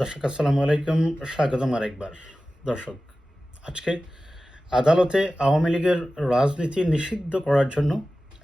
দর্শক, আসসালামু আলাইকুম, স্বাগতম আরেকবার। দর্শক, আজকে আদালতে আওয়ামী লীগের রাজনীতি নিষিদ্ধ করার জন্য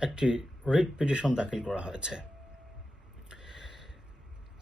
একটি রিট পিটিশন দাখিল করা হয়েছে।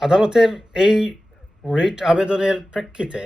আদালতের এই রিট আবেদনের প্রেক্ষিতে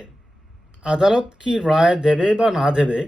আদালত কি রায় দেবে বা না দেবে,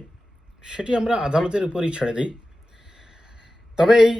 সেটি আমরা আদালতের উপরই ছেড়ে দিই। তবে এই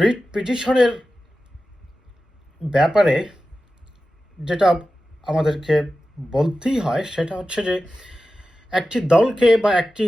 রিট পিটিশনের ব্যাপারে যেটা আমাদেরকে বলতেই হয়, সেটা হচ্ছে যে একটি দলকে বা একটি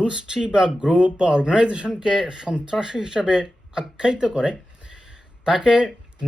গোষ্ঠী বা গ্রুপ বা অর্গানাইজেশনকে সন্ত্রাসী হিসাবে আখ্যায়িত করে, তাকে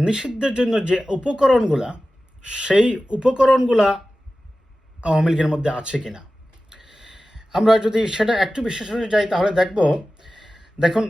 নিষিদ্ধের জন্য যে উপকরণগুলা, সেই উপকরণগুলা আওয়ামী লীগের মধ্যে আছে কিনা। আমরা যদি সেটা একটু বিশ্লেষণে যাই, তাহলে দেখব, দেখুন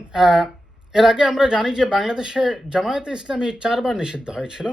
এর আগে আমরা জানি যে বাংলাদেশে জামায়াতে ইসলামী চারবার নিষিদ্ধ হয়েছিল।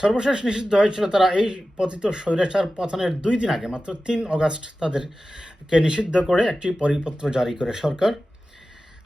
সর্বশেষ নিষিদ্ধ হয়েছিল তারা এই পতিত স্বৈরাচার পতনের দুই দিন আগে, মাত্র তিন অগাস্ট তাদেরকে নিষিদ্ধ করে একটি পরিপত্র জারি করে সরকার।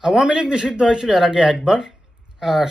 আওয়ামী লীগ নিষিদ্ধ হয়েছিল এর আগে একবার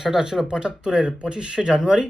সেটা ছিল পঁচাত্তরের পঁচিশে জানুয়ারি।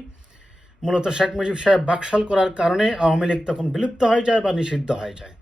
মূলত শেখ মুজিব সাহেব বাকশাল করার কারণে আওয়ামী লীগ তখন বিলুপ্ত হয়ে যায় বা নিষিদ্ধ হয়ে যায়।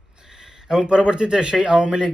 এবং পরবর্তীতে সেই আওয়ামী লীগ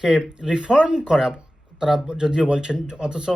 কে রিফর্ম করা তারা যদিও বলছেন, অথচ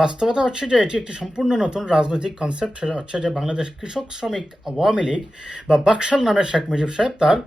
বাস্তবতা হচ্ছে যে এটি একটি সম্পূর্ণ নতুন রাজনৈতিক কনসেপ্ট হচ্ছে যে বাংলাদেশ কৃষক শ্রমিক আওয়ামী লীগ বা বাকশাল নামের শেখ মুজিব সাহেব তার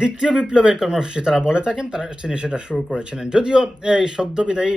দ্বিতীয় বিপ্লবের কর্মসূচি তারা বলে থাকেন, তারা তিনি সেটা শুরু করেছিলেন। যদিও এই সদ্য বিদায়ী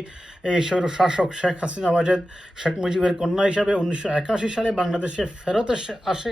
এই স্বৈর শাসক শেখ হাসিনা ওয়াজেদ শেখ মুজিবের কন্যা হিসাবে উনিশশো একাশি সালে বাংলাদেশে ফেরত এসে আসে।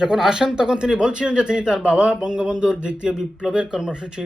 যখন আসেন, তখন তিনি বলছিলেন যে তিনি তার বাবা বঙ্গবন্ধুর দ্বিতীয় বিপ্লবের কর্মসূচি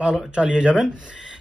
পাল- চালিয়ে যাবেন।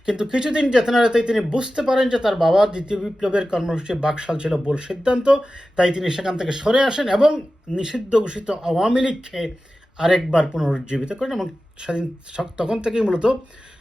কিন্তু কিছুদিন যেতে না তিনি বুঝতে পারেন যে তার বাবা দ্বিতীয় বিপ্লবের কর্মসূচি বাকশাল ছিল ভুল সিদ্ধান্ত। তাই তিনি সেখান থেকে সরে আসেন এবং নিষিদ্ধ ঘোষিত আওয়ামী লীগকে আরেকবার পুনরুজ্জীবিত করেন এবং সেদিন স- তখন থেকেই মূলত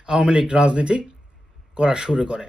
আওয়ামী লীগ রাজনীতি করা শুরু করে।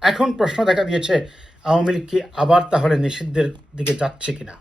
এখন প্রশ্ন দেখা দিয়েছে, আওয়ামী লীগ কি আবার তাহলে নিষিদ্ধের দিকে যাচ্ছে কিনা?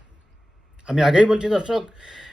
আমি আগেই বলছি দর্শক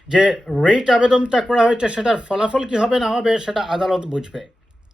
যে রেট আবেদনটা করা হয়েছে, সেটার ফলাফল কি হবে না হবে সেটা আদালত বুঝবে।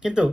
কিন্তু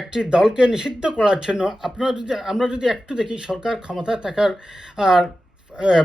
একটি দলকে নিষিদ্ধ করার জন্য আপনারা যদি, আমরা যদি একটু দেখি সরকার ক্ষমতায় থাকার, আর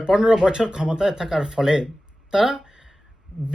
পনেরো বছর ক্ষমতায় থাকার ফলে তারা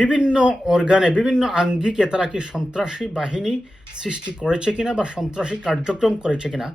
বিভিন্ন অর্গানে বিভিন্ন আঙ্গিকে তারা কি সন্ত্রাসী বাহিনী সৃষ্টি করেছে কিনা বা সন্ত্রাসী কার্যক্রম করেছে কিনা,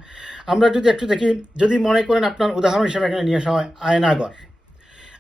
আমরা যদি একটু দেখি, যদি মনে করেন আপনার উদাহরণ হিসেবে এখানে নিয়ে আসা হয়, আয়নাগর।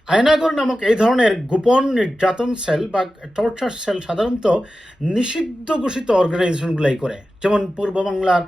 আয়নাগর নামক এই ধরনের গোপন নির্যাতন সেল বা টর্চার সেল সাধারণত নিষিদ্ধ ঘোষিত অর্গানাইজেশনগুলাই করে। যেমন পূর্ব বাংলার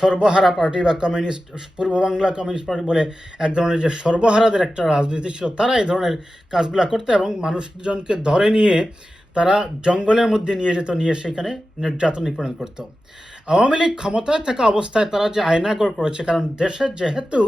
সর্বহারা পার্টি বা কমিউনিস্ট পূর্ব বাংলা কমিউনিস্ট পার্টি বলে এক ধরনের যে সর্বহারাদের একটা রাজনীতি ছিল, তারা এই ধরনের কাজগুলা করতো এবং মানুষজনকে ধরে নিয়ে তারা জঙ্গলের মধ্যে নিয়ে যেত, নিয়ে সেখানে নির্যাতন নিপীড়ন করত। আওয়ামী লীগ ক্ষমতায় থাকা অবস্থায় তারা যে আয়নাগর করেছে, কারণ দেশে যেহেতু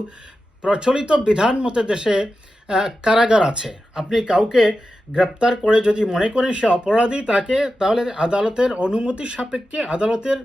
প্রচলিত বিধান মতে দেশে কারাগার আছে। আপনি কাউকে গ্রেপ্তার করে যদি মনে করেন সে অপরাধী, তাকে তাহলে আদালতের অনুমতি সাপেক্ষে আদালতের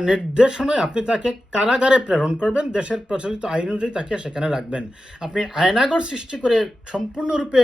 নির্দেশনায় আপনি তাকে কারাগারে প্রেরণ করবেন। দেশের প্রচলিত আইন অনুযায়ী তাকে সেখানে রাখবেন। আপনি আয়নাগর সৃষ্টি করে সম্পূর্ণরূপে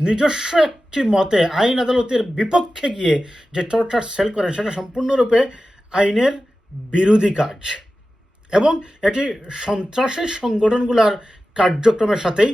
নিজস্ব একটি মতে আইন আদালতের বিপক্ষে গিয়ে যে টর্চার সেল করেন, সেটা সম্পূর্ণরূপে আইনের বিরোধী কাজ। এবং এটি সন্ত্রাসী সংগঠনগুলোর কার্যক্রমের সাথেই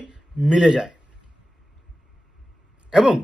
মিলে যায়। এবং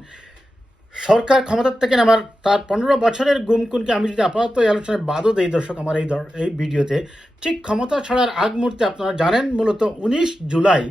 সরকার ক্ষমতার থেকে আমার তার পনেরো বছরের গুমকুনকে আমি যদি আপাতত এই আলোচনায় বাদও দেই, দর্শক, আমার এই এই ভিডিওতে, ঠিক ক্ষমতা ছাড়ার আগ মুহূর্তে আপনারা জানেন, মূলত উনিশ জুলাই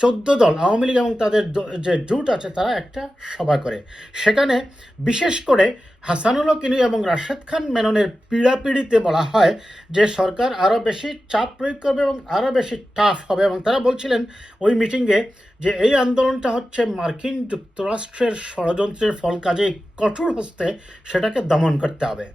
চোদ্দ দল, আওয়ামী লীগ এবং তাদের যে জোট আছে, তারা একটা সভা করে। সেখানে বিশেষ করে হাসানুল কিনু এবং রাশেদ খান মেননের পীড়াপিড়িতে বলা হয় যে, সরকার আরও বেশি চাপ প্রয়োগ করবে এবং আরও বেশি টাফ হবে। এবং তারা বলছিলেন ওই মিটিংয়ে যে, এই আন্দোলনটা হচ্ছে মার্কিন যুক্তরাষ্ট্রের ষড়যন্ত্রের ফল কাজে কঠোর হস্তে সেটাকে দমন করতে হবে।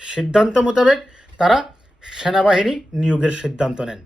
সিদ্ধান্ত মোতাবেক তারা সেনাবাহিনী নিয়োগের সিদ্ধান্ত নেন।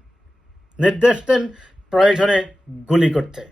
নির্দেশ দেন প্রয়োজনে গুলি করতে।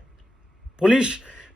পুলিশ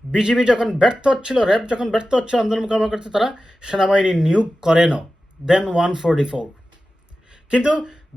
বিজিবি যখন ব্যর্থ হচ্ছিল, র্যাব যখন ব্যর্থ হচ্ছিল, আন্দোলন মোকাবিলা করতে, তারা সেনাবাহিনী নিয়োগ করেনও। দেন ওয়ান ফোরটি ফোর কিন্তু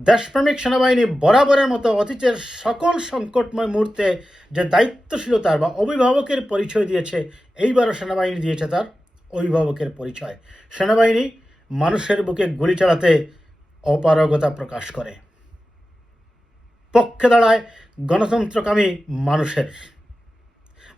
দেশপ্রেমিক সেনাবাহিনী বরাবরের মতো অতীতের সকল সংকটময় মুহূর্তে যে দায়িত্বশীলতার বা অভিভাবকের পরিচয় দিয়েছে, এইবারও সেনাবাহিনী দিয়েছে তার অভিভাবকের পরিচয়। সেনাবাহিনী মানুষের বুকে গুলি চালাতে অপারগতা প্রকাশ করে। পক্ষে দাঁড়ায় গণতন্ত্রকামী মানুষের।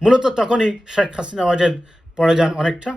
মূলত তখনই শেখ হাসিনা ওয়াজেদ পড়ে যান অনেকটা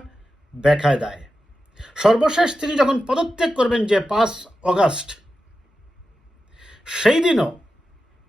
ব্যাখায় দেয় সর্বশেষ তিনি যখন পদত্যাগ করবেন যে পাঁচ অগাস্ট, সেই দিনও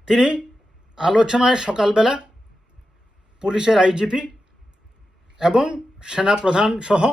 তিনি আলোচনায় সকালবেলা পুলিশের আইজিপি এবং সেনাপ্রধান সহ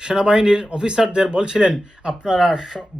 সেনাবাহিনীর অফিসারদের বলছিলেন, আপনারা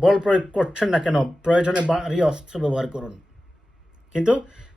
বল প্রয়োগ করছেন না কেন? প্রয়োজনে বাড়ি অস্ত্র ব্যবহার করুন। কিন্তু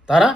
তারা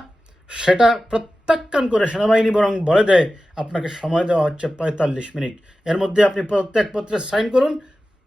সেটা প্রত্যাখ্যান করে সেনাবাহিনী বরং বলে দেয়, আপনাকে সময় দেওয়া হচ্ছে পঁয়তাল্লিশ মিনিট। এর মধ্যে আপনি পদত্যাগপত্রে সাইন করুন,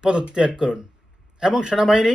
পদত্যাগ করুন। এবং সেনাবাহিনী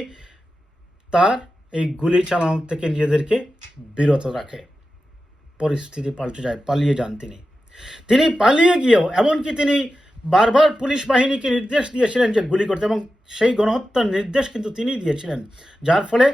তার এই গুলি চালানো থেকে নিজেদেরকে বিরত রাখে। পরিস্থিতি পাল্টে যায়, পালিয়ে যান তিনি। তিনি পালিয়ে গিয়েও, এমনকি তিনি বারবার পুলিশ বাহিনীকে নির্দেশ দিয়েছিলেন যে গুলি করতে এবং সেই গণহত্যার নির্দেশ কিন্তু তিনি দিয়েছিলেন, যার ফলে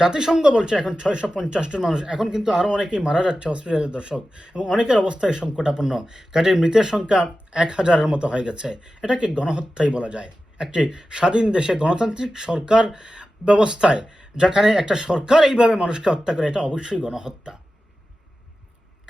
জাতিসংঘ বলছে এখন ছয়শো পঞ্চাশ জন মানুষ, এখন কিন্তু আরও অনেকেই মারা যাচ্ছে হসপিটালের দর্শক এবং অনেকের অবস্থায় সংকটাপন্ন। কাজে মৃতের সংখ্যা এক হাজারের মতো হয়ে গেছে। এটাকে গণহত্যাই বলা যায়। একটি স্বাধীন দেশে গণতান্ত্রিক সরকার ব্যবস্থায়, যেখানে একটা সরকার এইভাবে মানুষকে হত্যা করে, এটা অবশ্যই গণহত্যা।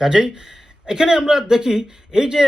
কাজেই এখানে আমরা দেখি, এই যে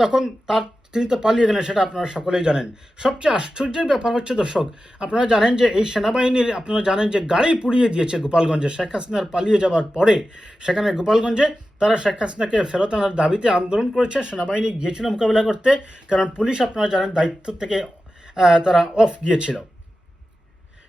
তখন তার তিনি তো পালিয়ে গেলেন, সেটা আপনারা সকলেই জানেন। সবচেয়ে আশ্চর্যের ব্যাপার হচ্ছে, দর্শক, আপনারা জানেন যে এই সেনাবাহিনীর, আপনারা জানেন যে গাড়ি পুড়িয়ে দিয়েছে গোপালগঞ্জে। শেখ হাসিনার পালিয়ে যাওয়ার পরে সেখানে গোপালগঞ্জে তারা শেখ হাসিনাকে ফেরত আনার দাবিতে আন্দোলন করেছে। সেনাবাহিনী গিয়েছিল মোকাবিলা করতে, কারণ পুলিশ, আপনারা জানেন, দায়িত্ব থেকে তারা অফ গিয়েছিল।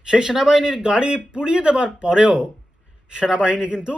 সেই সেনাবাহিনীর গাড়ি পুড়িয়ে দেওয়ার পরেও সেনাবাহিনী কিন্তু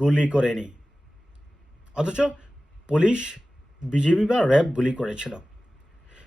গুলি করেনি। অথচ পুলিশ বিজেপি বা র্যাব গুলি করেছিল।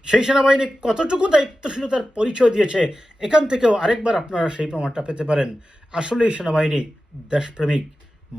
সেই সেনাবাহিনী কতটুকু দায়িত্বশীলতার পরিচয় দিয়েছে, এখান থেকেও আরেকবার আপনারা সেই প্রমাণটা পেতে পারেন। আসলেই সেনাবাহিনী দেশপ্রেমিক,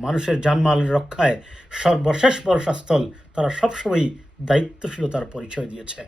মানুষের জানমাল রক্ষায় সর্বশেষ বর্ষাস্থল তারা সবসময়ই দায়িত্বশীলতার পরিচয় দিয়েছে।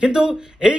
কিন্তু এই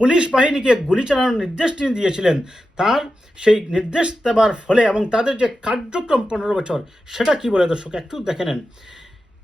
পুলিশ বাহিনীকে গুলি চালানোর নির্দেশ তিনি দিয়েছিলেন, তার সেই নির্দেশ দেওয়ার ফলে এবং তাদের যে কার্যক্রম পনেরো বছর, সেটা কি বলে দর্শক, একটু দেখে নেন।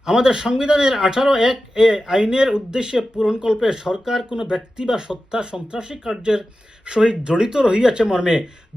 আমাদের সংবিধানের আঠারো এক এ আইনের উদ্দেশ্যে পূরণকল্পে সরকার কোনো ব্যক্তি বা সত্তা সন্ত্রাসী কার্যের সহিত জড়িত রহিয়াছে মর্মে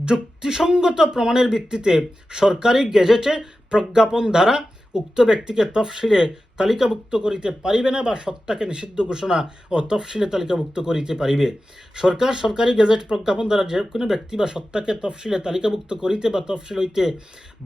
যুক্তিসঙ্গত প্রমাণের ভিত্তিতে সরকারি গেজেটে প্রজ্ঞাপন দ্বারা উক্ত ব্যক্তিকে তফসিলে তালিকাভুক্ত করিতে পারিবে না বা সত্তাকে নিষিদ্ধ ঘোষণা ও তফসিলে তালিকাভুক্ত করিতে পারিবে। সরকার সরকারি গেজেট প্রজ্ঞাপন দ্বারা যে কোনো ব্যক্তি বা সত্তাকে তফসিলে তালিকাভুক্ত করিতে বা তফসিল হইতে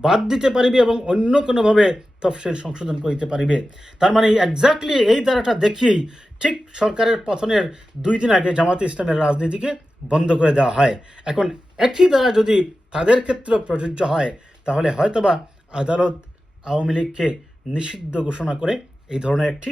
বাদ দিতে পারিবে এবং অন্য কোনোভাবে তফসিল সংশোধন করিতে পারিবে। তার মানে এক্স্যাক্টলি এই দ্বারাটা দেখিয়েই ঠিক সরকারের পতনের দুই দিন আগে জামাতে ইসলামের রাজনীতিকে বন্ধ করে দেওয়া হয়। এখন একই দ্বারা যদি তাদের ক্ষেত্রে প্রযোজ্য হয়, তাহলে হয়তোবা আদালত আওয়ামী লীগকে নিষিদ্ধ ঘোষণা করে এই ধরনের একটি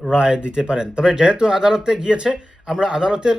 রায় দিতে পারেন। তবে যেহেতু আদালতে গিয়েছে, আমরা আদালতের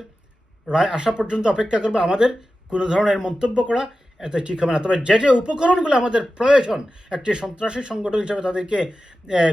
রায় আসা পর্যন্ত অপেক্ষা করব। আমাদের কোনো ধরনের মন্তব্য করা এতে ঠিক হবে না। তবে যে যে উপকরণগুলো আমাদের প্রয়োজন, একটি সন্ত্রাসী সংগঠন হিসেবে তাদেরকে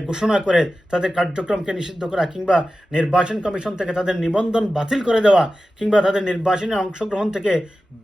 ঘোষণা করে তাদের কার্যক্রমকে নিষিদ্ধ করা কিংবা নির্বাচন কমিশন থেকে তাদের নিবন্ধন বাতিল করে দেওয়া কিংবা তাদের নির্বাচনে অংশগ্রহণ থেকে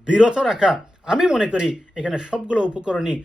বিরত রাখা, আমি মনে করি এখানে সবগুলো উপকরণই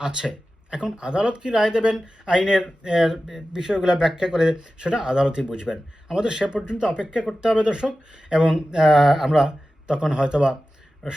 আছে। এখন আদালত কি রায় দেবেন? আইনের বিষয়গুলো ব্যাখ্যা করে সেটা আদালতই বুঝবেন। আমাদের সে পর্যন্ত অপেক্ষা করতে হবে দর্শক এবং আমরা তখন হয়তোবা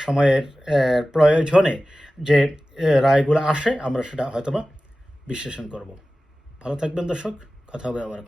সময়ের প্রয়োজনে যে রায়গুলো আসে আমরা সেটা হয়তোবা বিশ্লেষণ করব। ভালো থাকবেন দর্শক, কথা হবে আবার